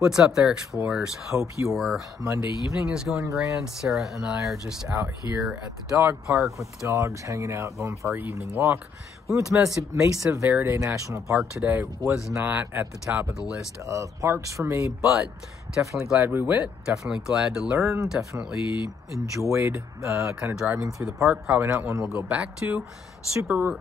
What's up there, explorers? Hope your Monday evening is going grand. Sarah and I are just out here at the dog park with the dogs, hanging out, going for our evening walk. We went to Mesa, Verde National Park today. Was not at the top of the list of parks for me, but definitely glad we went. Definitely glad to learn. Definitely enjoyed uh, kind of driving through the park. Probably not one we'll go back to super,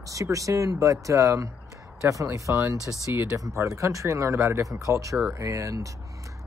super soon, but um, definitely fun to see a different part of the country and learn about a different culture and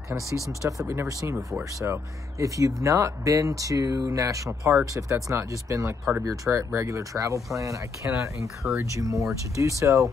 kind of see some stuff that we've never seen before. So if you've not been to national parks, if that's not just been like part of your tra regular travel plan, I cannot encourage you more to do so.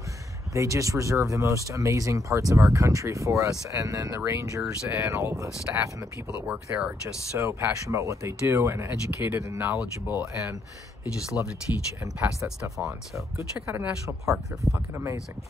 They just reserve the most amazing parts of our country for us. And then the rangers and all the staff and the people that work there are just so passionate about what they do and educated and knowledgeable. And they just love to teach and pass that stuff on. So go check out a national park. They're fucking amazing.